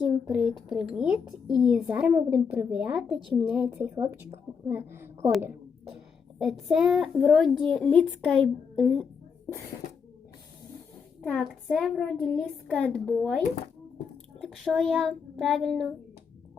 Всім привіт-привіт! І зараз ми будемо перевіряти, чи міняє цей хлопчик е, колір. Це вроді Sky... Так, це вроді Lead Sky Якщо я правильно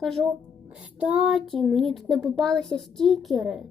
кажу. Кстати, мені тут не попалися стікери.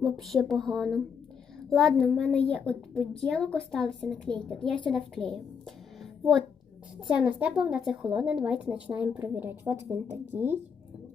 Вообще погано. Ладно, в мене є от поділок осталося наклейки. Я сюди вклею. Вот, це в нас тепло, вода, це холодне. Давайте починаємо перевіряти. От він такий.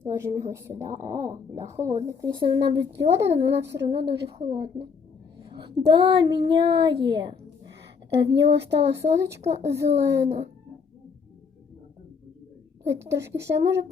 Ложимо його сюди. О, да, холодне. Звісно, вона без діода, але вона все одно дуже холодна. Да, міняє. Е, В нього стала созочка зелена. Давайте трошки ще може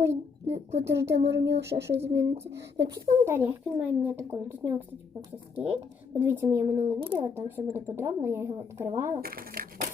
подожди, може в нього ще щось зміниться. Напишіть в коментарях, як він має міняти колір. Тут в нього, кстати, попався скейт. Подивіться моє минуле відео, там все буде подробно, я його відкривала.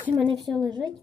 У мене все лежить.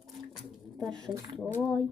Перший слой.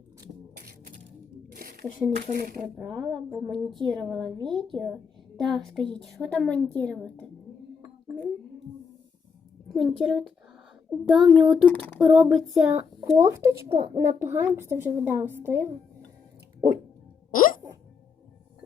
Я ще нічого не прибрала, бо монтувала відео. Так, скажіть, що там монтувати? М? Монтувати. Да, в нього тут робиться кофточка, вона погана, просто вже вода остила. Ой.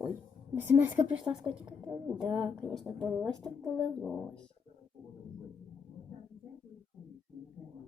Ой. смс прийшла з котика. Да, звісно, полилось так полилось.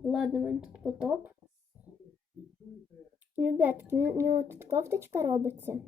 Ладно, мене тут потоп. Ребятки, у нього тут кофточка робиться.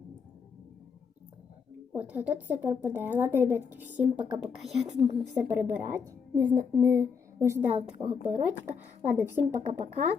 От, а тут все перепадає. Ладно, ребятки, всім пока-пока. Я тут буду все перебирати. Не, зна... не ждал такого поворотика. Ладно, всім пока-пока.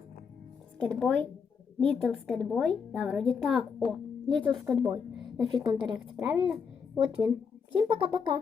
Скетбой. Little Скетбой. Да, вроде так. О, Little в коментарях, це правильно. Вот він. Всім пока-пока.